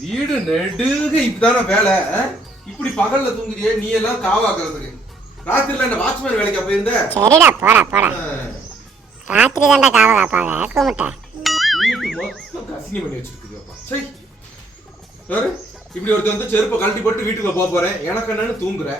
வீடு நெடுக இப்படிதான வேலை இப்படி பகல்ல தூங்குறியே நீ எல்லாம் காவாக்குறதுக்கு ராத்திரில என்ன வாட்ச்மேன் வேலைக்கா போயிருந்த சரிடா போடா போடா. ராத்திரி தாண்டா காவ காப்பாங்க வீட்டு மொத்தம் கசினி பண்ணி வச்சிருக்குதுப்பா சை இப்படி ஒருத்தர் வந்து செருப்பை கழட்டி போட்டு வீட்டுக்குள்ள போக போறேன். எனக்கு என்னன்னு தூங்குற.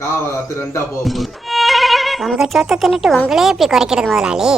காவ காத்து ரெண்டா போக போகுது. உங்க சொத்தை தின்னுட்டு உங்களே எப்படி குறைக்கிறது முதலாளி.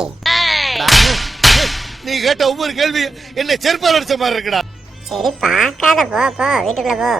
நீ கேட்ட ஒவ்வொரு கேள்வி என்ன செருப்பால் அடிச்ச மாதிரி இருக்குடா. சரி பார்க்காத போ போ வீட்டுக்குள்ள போ.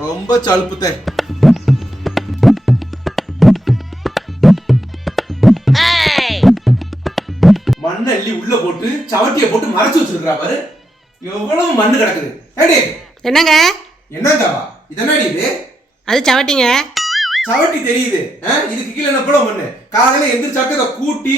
ரொம்ப சலுப்புத்தேன். மண்ணை அள்ளி உள்ள போட்டு சவட்டிய போட்டு மறைச்சு வச்சிருக்கா பாரு. எவ்வளவு மண்ணு கிடக்குது. ஏடி. என்னங்க? என்னங்காவா இதென்னடி இது? அது சவட்டிங்க. சவட்டி தெரியுது? இதுக்கு கீழே என்ன போட மண்ணு காலையில எந்திரிச்சாக்க இதை கூட்டி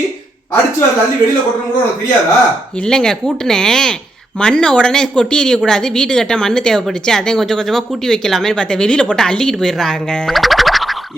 அடிச்சு வரல அள்ளி வெளியில கொட்டணும் கூட உனக்கு தெரியாதா? இல்லைங்க கூட்டினேன். மண்ணை உடனே கொட்டி எறியக்கூடாது. வீடு கட்ட மண் தேவைப்பட்டுச்சு. அதையும் கொஞ்சம் கொஞ்சமாக கூட்டி வைக்கலாமே பார்த்தேன். வெளியில் போட்டு அள்ளிக்கிட்டு போயிடுறாங்க.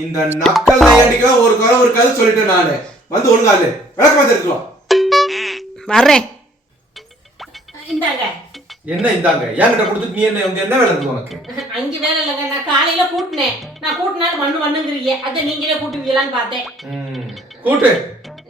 இந்த நக்கல் நையாண்டிக்கா ஒரு குறை ஒரு கதை சொல்லிட்டேன் நானு. வந்து ஒழுங்காது விளக்கமா தெரிஞ்சுக்கலாம் வர்றேன். இந்தாங்க. என்ன இந்தாங்க? என்கிட்ட கொடுத்துட்டு நீ என்ன உங்க என்ன வேலை இருக்கு உனக்கு? அங்கே வேலை இல்லைங்க. நான் காலையில் கூட்டினேன். நான் கூட்டினாலும் மண்ணு மண்ணுங்கிறீங்க அதை நீங்களே கூட்டுவீங்களான்னு பார்த்தேன். கூட்டு.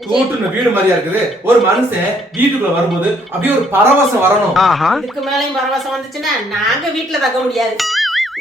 கூட்டுன வீடு மாதிரியா இருக்குது. ஒரு மனுஷன் வீட்டுக்குள்ள வரும்போது அப்படியே ஒரு பரவசம் வரணும். இதுக்கு மேலேயும் பரவசம் வந்துச்சுன்னா நாங்க வீட்டுல தக்க முடியாது.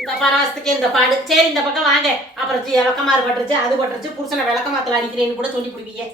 இந்த பரவசத்துக்கு இந்த பாடு. சரி இந்த பக்கம் வாங்க. அப்புறம் விளக்கமாறு பட்டுருச்சு அது பட்டுருச்சு புருஷனை விளக்கமாத்துல அடிக்கிறேன்னு கூட சொல்லி பிடிப்பீங்க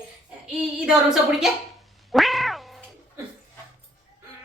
இதை ஒரு நிமிஷம் பிடிக்க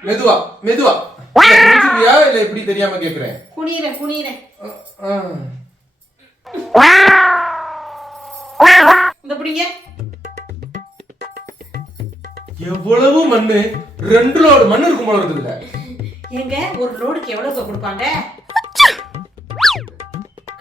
மெதுவா மெதுவா. இதை புரிஞ்சுக்கிறியா இல்ல இப்படி தெரியாம கேக்குறேன் குனிறேன் குனிறேன். இந்த பிடிங்க. எவ்வளவு மண்ணு? ரெண்டு லோடு மண்ணு இருக்கும் போல இருக்குதுல்ல. ஏங்க ஒரு லோடுக்கு எவ்வளவு கொடுப்பாங்க?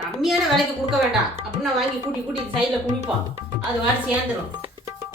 கம்மியான விலைக்கு கொடுக்க வேண்டாம். அப்படின்னா வாங்கி கூட்டி கூட்டி சைடுல குமிப்போம். அது வாடி சேர்ந்துடும்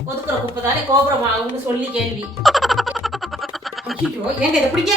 ஒதுக்குற குப்பை தானே கோபுரம் ஆகும்னு சொல்லி கேள்வி. ஏங்க இதை பிடிக்க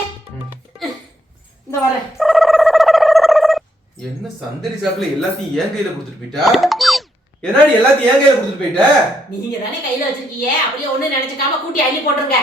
இந்த வரேன் என்ன சந்தடி சாக்குல எல்லாத்தையும் என் கையில கொடுத்துட்டு போயிட்டா? என்னடி எல்லாத்தையும் என் கையில கொடுத்துட்டு போயிட்ட? நீங்க தானே கையில வச்சிருக்கீங்க. அப்படியே ஒண்ணு நினைச்சுக்காம கூட்டி அள்ளி போட்டுருங்க.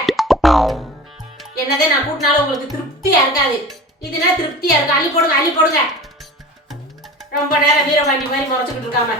என்னதே நான் கூட்டினாலும் உங்களுக்கு திருப்தியா இருக்காது. இதுனா திருப்தியா இருக்கு? அள்ளி போடுங்க அள்ளி போடுங்க. ரொம்ப நேரம் வீரபாண்டி மாதிரி முறைச்சுக்கிட்டு இருக்காம.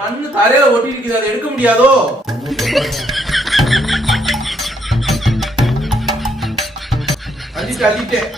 மண்ணு தரையில ஒட்டி இருக்குது. அதை எடுக்க முடியாதோ? அள்ளிட்டு அள்ளிட்டேன்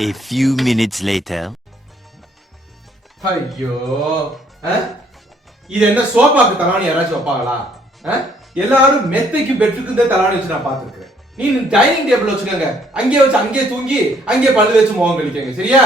A few minutes later. ஐயோ? இது என்ன சோபாக்கு தலாணி யாராச்சும் வைப்பாங்களா? எல்லாரும் மெத்தைக்கு பெட்ருக்கு இந்த தலாணி வச்சு நான் பார்த்துருக்கேன் நீ டைனிங் டேபிள் வச்சுக்கோங்க. அங்கேயே வச்சு அங்கேயே தூங்கி அங்கேயே பல்லு வச்சு முகம் கழிக்கங்க. சரியா?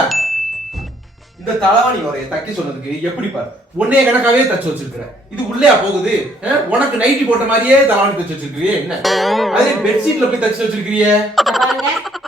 இந்த தலவாணி வரைய தைக்க சொன்னதுக்கு எப்படி பாரு? உன்னைய கணக்காவே தச்சு வச்சிருக்கிற. இது உள்ளேயா போகுது? உனக்கு நைட்டி போட்ட மாதிரியே தலவாணி தச்சு வச்சிருக்கிறியே என்ன? அதே பெட்ஷீட்ல போய் தச்சு வச்சிருக்கிறியே?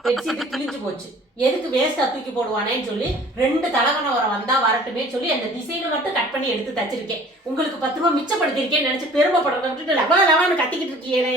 பெட்ஷீட் கிழிஞ்சு போச்சு. எதுக்கு வேஸ்டா தூக்கி போடுவானேன்னு சொல்லி ரெண்டு தலகண வரம் வந்தா வரட்டுமே சொல்லி அந்த டிசைனை மட்டும் கட் பண்ணி எடுத்து தச்சிருக்கேன். உங்களுக்கு பத்து ரூபா மிச்சப்படுத்திருக்கேன்னு நினைச்சு பெருமைப்படுறத விட்டுட்டு லவா லவான்னு கத்திக்கிட்டு இருக்கீங்களே.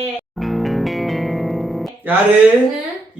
யாரு?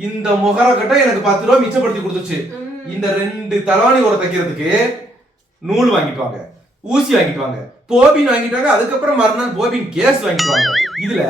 இந்த முகர கட்ட எனக்கு பத்து ரூபா மிச்சப்படுத்தி கொடுத்துச்சு. இந்த ரெண்டு தலவாணி உரம் தைக்கிறதுக்கு நூல் வாங்கிட்டு வாங்க ஊசி வாங்கிட்டு வாங்க போபின் வாங்கிட்டு வாங்க அதுக்கப்புறம் மறுநாள் போபின் கேஸ் வாங்கிட்டு வாங்க இதுல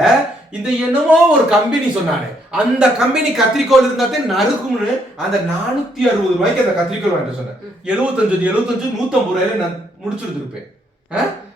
இந்த என்னமோ ஒரு கம்பெனி சொன்னானே அந்த கம்பெனி கத்திரிக்கோல் இருந்தாத்தே நறுக்கும்னு அந்த நானூத்தி அறுபது ரூபாய்க்கு அந்த கத்திரிக்கோல் வாங்கிட்டு சொன்னேன். எழுபத்தஞ்சு எழுபத்தஞ்சு நூத்தம்பது ரூபாயில நான் முடிச்சிருந்திருப்பேன்?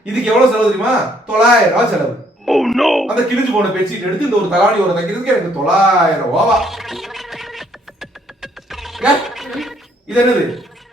இதுக்கு எவ்வளவு செலவு தெரியுமா? தொள்ளாயிரம் ரூபாய் செலவு. அந்த கிழிஞ்சு போன பெட்ஷீட் எடுத்து இந்த ஒரு தலாணி ஒரு தைக்கிறதுக்கு எனக்கு தொள்ளாயிரம் ரூபாவா. இது என்னது?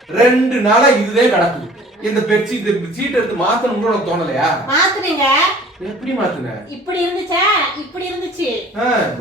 ரெண்டு நாளா இதுவே கிடக்குது இந்த பெட்ஷீட் இந்த சீட் எடுத்து மாத்தணும்னு உனக்கு தோணலையா? மாத்துனீங்க. எப்படி மாத்துன? இப்படி இருந்துச்சா? இப்படி இருந்துச்சு.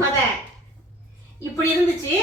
மத. இப்படி இருந்துச்சு.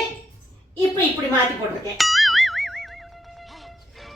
இப்ப இப்படி மாத்தி போட்டிருக்கேன்.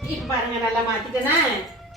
இப்ப பாருங்க நல்லா மாத்திட்டேனா?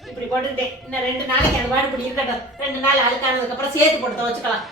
இப்படி போட்டுக்கிட்டேன். இன்னும் ரெண்டு நாளைக்கு அந்த பாடு இப்படி இருக்கட்டும். ரெண்டு நாள் அழுக்கானதுக்கு அப்புறம் சேர்த்து போட்டு வச்சுக்கலாம்.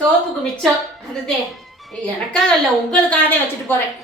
சோப்புக்கு மிச்சம். அதுதே. எனக்காக இல்ல உங்களுக்காகவே வச்சுட்டு போறேன்.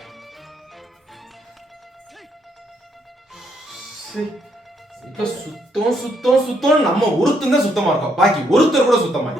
இப்ப சுத்தம் சுத்தம் சுத்தம் நம்ம ஒருத்தன் தான் சுத்தமா இருக்கோம். பாக்கி ஒருத்தர் கூட சுத்தமா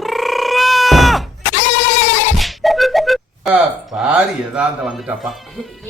பாரு ஏதாவது வந்துட்டாப்பா.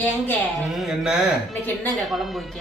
ஏங்க? ம், என்ன? இன்னைக்கு என்னங்க குழம்பு வைக்க?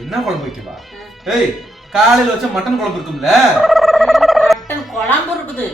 என்ன குழம்பு வைக்கவா? ஏய் காலையில வச்ச மட்டன் குழம்பு இருக்கும்ல? மட்டன் குழம்பு இருக்குது.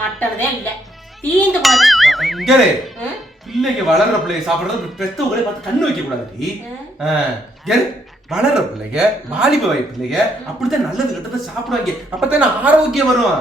மட்டன் தான் இல்ல. தீந்து போச்சு. இங்க? பிள்ளைங்க வளர்ற பிள்ளைங்க சாப்பிடுறது பெத்தவங்களே பார்த்து கண்ணு வைக்க கூடாது. வளர்ற பிள்ளைங்க வாலிப வய பிள்ளைங்க அப்படித்தான் நல்லது கெட்டதை சாப்பிடுவாங்க. அப்பதான் நான் ஆரோக்கியம் வரும்.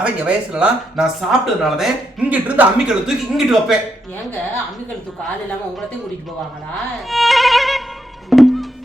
அவங்க வயசுலலாம் நான் சாப்பிட்டதுனாலதான் இங்கிட்டு இருந்து அம்மிக்கலை தூக்கி இங்கிட்டு வைப்பேன். ஏங்க அம்மிக்கல் தூக்கு ஆள் இல்லாம உங்களத்தையும் கூட்டிட்டு போவாங்களா?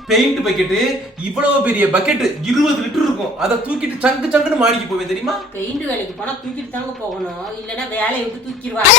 பெயிண்ட் பக்கெட்டு இவ்வளவு பெரிய பக்கெட் இருபது லிட்டர் இருக்கும். அதை தூக்கிட்டு சங்கு சங்குன்னு மாடிக்கு போவேன் தெரியுமா? பெயிண்ட் வேலைக்கு போனா தூக்கிட்டு தாங்க போகணும். இல்லைன்னா வேலையை விட்டு தூக்கிடுவாங்க.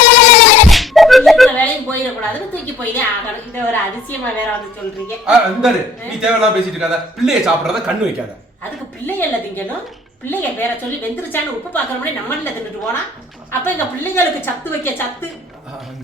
இருக்கிற வேலையும் போயிடக்கூடாதுன்னு தூக்கி போயிதான் ஆகணும். இதை ஒரு அதிசயமா வேற வந்து சொல்றீங்க. ஆ, இந்தாரு. நீ தேவையில்லாம பேசிட்டு இருக்காத. பிள்ளைய சாப்பிடுறத கண்ணு வைக்காத. அதுக்கு பிள்ளைகள்ல திங்கணும். பிள்ளைங்க பேர சொல்லி வெந்துருச்சான்னு உப்பு பாக்குற மாதிரி நம்மள தின்னுட்டு போனா அப்ப எங்க பிள்ளைங்களுக்கு சத்து வைக்க சத்து.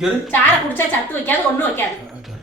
சாரை குடிச்சா சத்து வைக்காது ஒண்ணும் வைக்காது.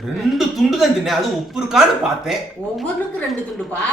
ரெண்டு துண்டு தான் தின்னேன். அதுவும் உப்பு இருக்கான்னு பார்த்தேன். ஒவ்வொன்றுக்கும் ரெண்டு துண்டுப்பா.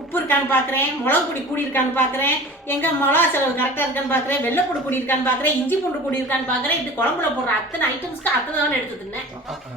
உப்பு இருக்கான்னு பாக்குறேன் மிளகு பொடி கூடி இருக்கான்னு பாக்குறேன் எங்க மிளகா செலவு கரெக்டா இருக்கான்னு பாக்குறேன் வெள்ளைப்பூடு கூடி இருக்கான்னு பாக்குறேன் இஞ்சி பூண்டு கூடி இருக்கான்னு பாக்குறேன் இது குழம்புல போடுற அத்தனை ஐட்டம்ஸ்க்கு அத்தனை தான் எடுத்து தின்னேன்.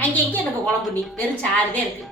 அங்க எங்க எனக்கு குழம்பு நீ வெறும் சாறு தான் இருக்கு.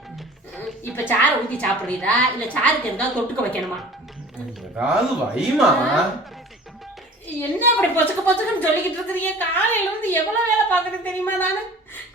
இப்ப சாரை ஊத்தி சாப்பிடுறீரா இல்ல சாருக்கு எதாவது தொட்டுக்க வைக்கணுமா? ஏதாவது வைமா. என்ன அப்படி பொசுக்கு பொசுக்குன்னு சொல்லிக்கிட்டு இருக்கிறீங்க? காலையில இருந்து எவ்வளவு வேலை பார்க்கறது தெரியுமா நானு?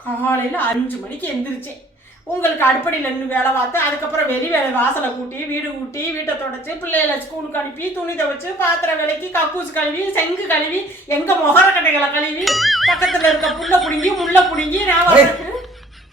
காலையில அஞ்சு மணிக்கு எந்திரிச்சேன். உங்களுக்கு அடுப்படியில் நின்று வேலை பார்த்து அதுக்கப்புறம் வெளி வேலை வாசலை கூட்டி வீடு கூட்டி வீட்டை தொடச்சி பிள்ளைகளை ஸ்கூலுக்கு அனுப்பி துணி துவைச்சு பாத்திரம் விளக்கி கக்கூஸ் கழுவி செங்கு கழுவி எங்க முகர கட்டைகளை கழுவி பக்கத்துல இருக்க புல்ல புடுங்கி முள்ள புடுங்கி நான்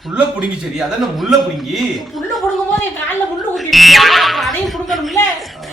புள்ள புடுங்கி சரி அதான் முள்ள புடுங்கி? புல்லு புடுங்கும் போது என் காலில் முள்ளு அப்புறம் அதையும் புடுங்கணும்ல? அஹ்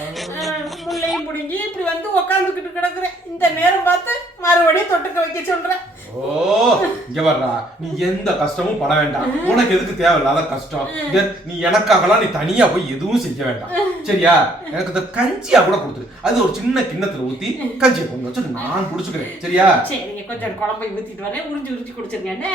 முள்ளையும் புடுங்கி இப்படி வந்து உக்காந்துக்கிட்டு கிடக்குறேன். இந்த நேரம் பார்த்து மறுபடியும் தொட்டுக்க வைக்க சொல்றேன். ஓ இங்க வர்றா. நீ எந்த கஷ்டமும் பட வேண்டாம். உனக்கு எதுக்கு தேவையில்லாத கஷ்டம்? நீ எனக்காகலாம் நீ தனியா போய் எதுவும் செய்ய வேண்டாம். சரியா? எனக்கு இந்த கஞ்சியா கூட கொடுத்துரு. அது ஒரு சின்ன கிண்ணத்துல ஊத்தி கஞ்சியை கொண்டு வச்சு நான் குடிச்சுக்கிறேன். சரியா? சரிங்க கொஞ்சம் குழம்பை ஊத்திட்டு வரேன். உறிஞ்சி உறிஞ்சி குடிச்சிருங்க என்ன?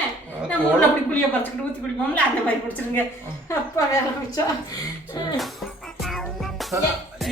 நம்ம ஊர்ல அப்படி புளிய பறிச்சுக்கிட்டு ஊத்தி குடிப்போம்ல அந்த மாதிரி குடிச்சிருங்க. அப்பா வேலை மிச்சம்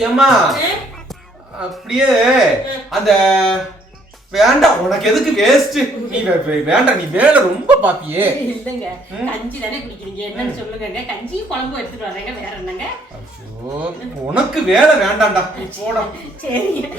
ஏம்மா அப்படியே அந்த வேண்டாம் உனக்கு எதுக்கு வேஸ்ட் நீ வேண்டாம் நீ வேலை ரொம்ப பாப்பியே. இல்லைங்க. கஞ்சி தானே குடிக்கிறீங்க? என்னன்னு சொல்லுங்க கஞ்சி குழம்பு எடுத்துட்டு வரேங்க வேற என்னங்க? ஐயோ உனக்கு வேலை வேண்டாம்டா. போடா. சரிங்க.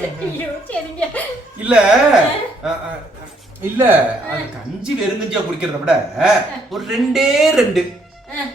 சரிங்க. இல்ல இல்ல அது கஞ்சி வெறுங்கஞ்சியா குடிக்கிறத விட ஒரு ரெண்டே ரெண்டு.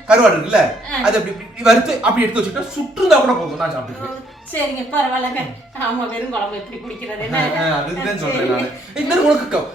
கருவாடு இருக்குல்ல? அது அப்படி இப்படி வறுத்து அப்படி எடுத்து வச்சுட்டா சுற்றுந்தா கூட போதும். நான் சாப்பிட்டுக்கிறேன். சரிங்க பரவாயில்லங்க. ஆமா வெறும் குழம்பு எப்படி குடிக்கிறது அதுதான் சொல்றேன் நானு. இந்த உனக்கு க-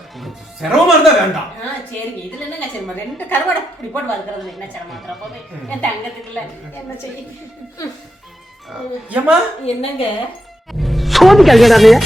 சிரமமா இருந்தா வேண்டாம். சரிங்க. இதுல என்னங்க சிரமம்? ரெண்டு கருவாடை இப்படி போட்டு என்ன சிரமம்? போது என் தங்கத்துக்கு இல்ல என்ன செய்ய ஏமா என்னங்க? சோதிக்காதீங்க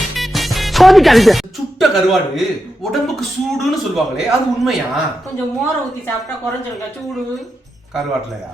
சோதிக்காதீங்க. சுட்ட கருவாடு உடம்புக்கு சூடுன்னு சொல்லுவாங்களே அது உண்மையா? கொஞ்சம் மோரை ஊத்தி சாப்பிட்டா குறைஞ்சிருங்க சூடு. கருவாட்டுலயா?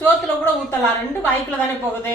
சோத்துல கூட ஊத்தலாம். ரெண்டு பைக்ல தானே போகுது.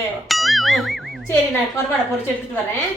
சரி நான் கருவாடை பொரிச்சு எடுத்துட்டு வரேன்.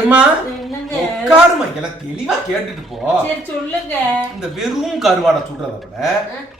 ஏம்மா உட்காருமா எல்லாம் தெளிவா கேட்டுட்டு போ. சரி சொல்லுங்க. இந்த வெறும் கருவாடை சுடுறத விட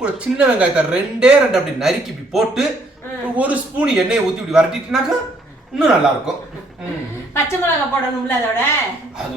கூட சின்ன வெங்காயத்தை ரெண்டே ரெண்டு அப்படி நறுக்கி இப்படி போட்டு ஒரு ஸ்பூன் எண்ணெயை ஊத்தி இப்படி வரட்டிட்டுனாக்கா இன்னும் நல்லா இருக்கும். பச்சை மிளகாய் போடணும்ல அதோட? அது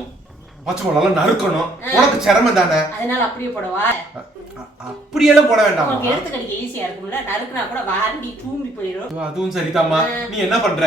மிளகாலாம் நறுக்கணும். உனக்கு சிரமம் தானே? அதனால அப்படியே போடவா? அப்படியெல்லாம் போட வேண்டாமா? உங்களுக்கு எடுத்து கடிக்க ஈஸியா இருக்கும்ல. நறுக்குனா கூட வாண்டி தூம்பி போயிடும் அதுவும் சரிதாம்மா. நீ என்ன பண்ற?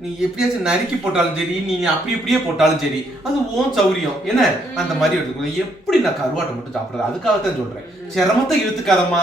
நீ எப்படியாச்சும் நறுக்கி போட்டாலும் சரி நீ அப்படி இப்படியே போட்டாலும் சரி அது ஓன் சௌரியம். என்ன? அந்த மாதிரி எடுத்துக்கணும் எப்படி நான் கருவாட்டை மட்டும் சாப்பிடுறது? அதுக்காகத்தான் சொல்றேன். சிரமத்தை இழுத்துக்காதம்மா.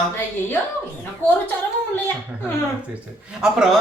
சரி சரி. அப்புறம்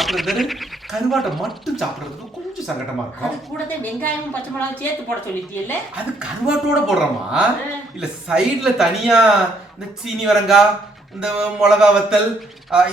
அப்புறம் கருவாட்டை மட்டும் சாப்பிடுறதுக்கு கொஞ்சம் சங்கடமா இருக்கும். கூட தான் வெங்காயமும் பச்சை மிளகாயும் சேர்த்து போட சொல்லிட்டீல்ல? அது கருவாட்டோட போடுறோமா? இல்ல சைடுல தனியா இந்த சீனி வரங்கா இந்த மிளகா வத்தல்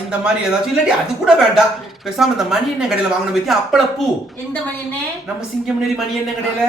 இந்த மாதிரி ஏதாச்சும். இல்லாட்டி அது கூட வேண்டாம். பேசாம இந்த மணி எண்ணெய் கடையில வாங்கின பத்தி அப்பளப்பூ. எந்த மணி என்ன நம்ம சிங்கம்நேரி மணி எண்ணெய் கடையில?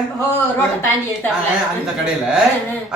அந்த கடையில.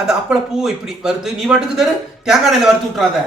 அந்த அப்பளப்பூ இப்படி வறுத்து நீ வாட்டுக்கு தரு தேங்காய் எண்ணெயில வறுத்து விட்டுறாத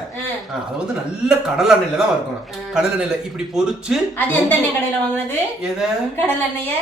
அது வந்து நல்ல கடலை எண்ணெயில தான் வறுக்கணும். கடலை எண்ணெயில இப்படி பொரிச்சு அது எந்த எண்ணெய் கடையில வாங்குனது? எதை? கடலை எண்ணெய?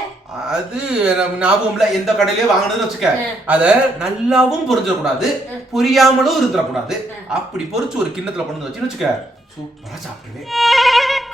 அது நம்ம ஞாபகம்ல எந்த கடையிலயே வாங்கினதுன்னு வச்சுக்க. அத நல்லாவும் பொரிஞ்சிடக்கூடாது பொரியாமலும் இருந்துடக்கூடாது. அப்படி பொரிச்சு ஒரு கிண்ணத்துல கொண்டு வந்து வச்சுன்னு வச்சுக்க. சூப்பரா சாப்பிடுவேன்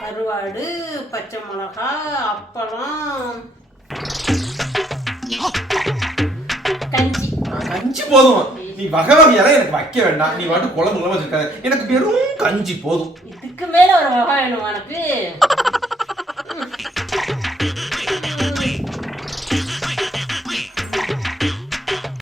கருவாடு பச்சை மிளகா அப்பளம். கஞ்சி. கஞ்சி போதும். நீ வகை வகையெல்லாம் எனக்கு வைக்க வேண்டாம். நீ வாட்டு குழம்பு குழம்பு வச்சிருக்காத. எனக்கு வெறும் கஞ்சி போதும். இதுக்கு மேல ஒரு வகை வேணும் உனக்கு?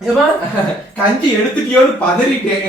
ஏமா கஞ்சி எடுத்துட்டியோன்னு பதறிட்டேன்.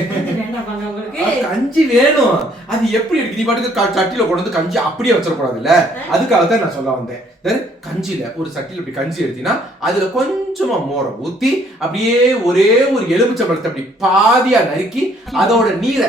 கஞ்சி வேணும். அது எப்படி இருக்கு? நீ பாட்டுக்கு சட்டியில கொண்டு வந்து கஞ்சி அப்படியே வச்சிடக்கூடாதுல்ல? அதுக்காக தான் நான் சொல்ல வந்தேன். தென் கஞ்சியில ஒரு சட்டியில இப்படி கஞ்சி எடுத்தீங்கன்னா அதுல கொஞ்சமா மோரை ஊத்தி அப்படியே ஒரே ஒரு எலுமிச்சை பழத்தை அப்படி பாதியா நறுக்கி அதோட நீரை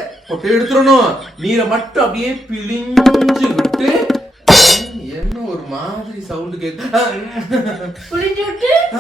எடுத்துடணும். நீரை மட்டும் அப்படியே பிழிஞ்சு விட்டு என்ன ஒரு மாதிரி சவுண்டு கேக்கு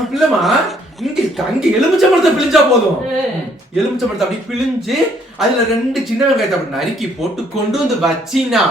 பிள்ளைமா இங்க அங்க எலுமிச்சை பழத்தை பிழிஞ்சா போதும். எலுமிச்சை பழத்தை அப்படி பிழிஞ்சு அதுல ரெண்டு சின்ன வெங்காயத்தை அப்படி நறுக்கி போட்டு கொண்டு வந்து வச்சினா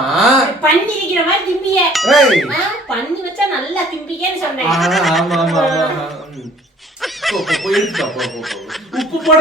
பண்ணி வைக்கிற மாதிரி திம்பிய. பண்ணி வச்சா நல்லா திம்பிக்கன்னு சொன்னேன். ஆமா ஆமா. உப்பு போட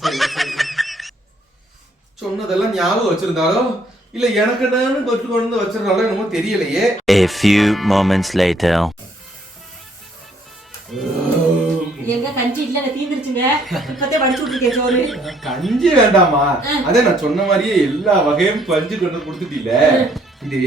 சரி. சொன்னதெல்லாம் ஞாபகம் வச்சிருந்தாலோ இல்ல எனக்கு என்னன்னு கொண்டு கொண்டு வந்து வச்சிருந்தாலோ என்னமோ தெரியலையே. A few moments later. எங்க கஞ்சி இல்லங்க தீந்துருச்சுங்க. இப்பத்தே வடிச்சு விட்டுருக்கேன் சோறு. கஞ்சி வேண்டாமா? அதே நான் சொன்ன மாதிரியே எல்லா வகையும் பஞ்சு கொண்டு கொடுத்துட்டீல. இது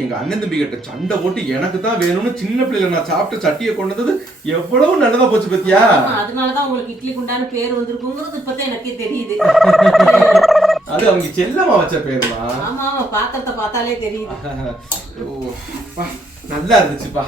எங்க அண்ணன் தம்பி கிட்ட சண்டை போட்டு எனக்கு தான் வேணும்னு சின்ன பிள்ளைல நான் சாப்பிட்ட சட்டியை கொண்டு வந்தது எவ்வளவு நல்லதா போச்சு பத்தியா? அதனாலதான் உங்களுக்கு இட்லி குண்டான்னு பேர் வந்திருக்குங்கிறது இப்பதான் எனக்கே தெரியுது. அது அவங்க செல்லமா வச்ச பேருமா? ஆமா ஆமா பாத்திரத்தை பார்த்தாலே தெரியுது. நல்லா இருந்துச்சுப்பா.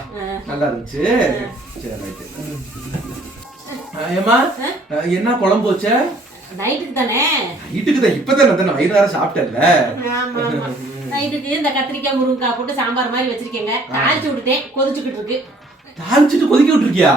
நல்லா இருந்துச்சு. சரி ரைட்டு ஏமா என்ன குழம்பு வச்ச? நைட்டுக்கு தானே? வீட்டுக்கு தான் இப்பதான் நான் தானே வயிறு நேரம் சாப்பிட்டேன்ல நைட்டுக்கு இந்த கத்திரிக்காய் முருங்கைக்காய் போட்டு சாம்பார் மாதிரி வச்சிருக்கேங்க. தாளிச்சு விட்டுட்டேன். கொதிச்சுக்கிட்டு இருக்கு. தாளிச்சிட்டு கொதிக்க விட்டுருக்கியா?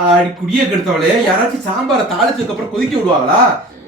அடி குடிய கெடுத்தவளே. யாராச்சும் சாம்பாரை தாளிச்சதுக்கு அப்புறம் கொதிக்க விடுவாங்களா?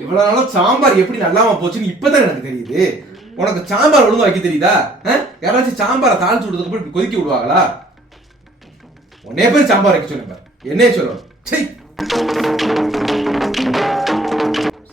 இவ்வளவு நாளா சாம்பார் எப்படி நல்லாம போச்சுன்னு இப்பதான் எனக்கு தெரியுது. உனக்கு சாம்பார் ஒழுங்கா வைக்க தெரியுதா? யாராச்சும் சாம்பாரை தாளிச்சு விட்டதுக்கு அப்புறம் கொதிக்க விடுவாங்களா? உன்னே பேர் சாம்பார் வைக்க சொல்லுங்க. என்னைய சொல்லணும். சரி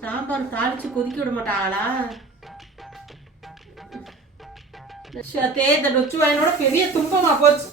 சாம்பார் தாளிச்சு கொதிக்க விட மாட்டாங்களா பெரிய துன்பமா போச்சு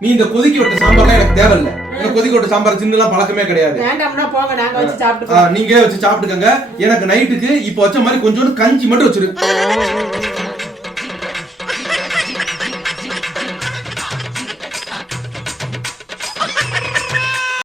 நீ இந்த கொதிக்க விட்ட சாம்பார்லாம் எனக்கு தேவையில்ல எனக்கு கொதிக்க விட்ட சாம்பார் சின்னலாம் பழக்கமே கிடையாது வேண்டாம்னா போங்க நாங்க வச்சு ஆ, சாப்பிட்டுக்கோம் நீங்களே வச்சு சாப்பிட்டுக்கங்க எனக்கு நைட்டுக்கு இப்போ வச்ச மாதிரி கொஞ்சோண்டு கஞ்சி மட்டும் வச்சிரு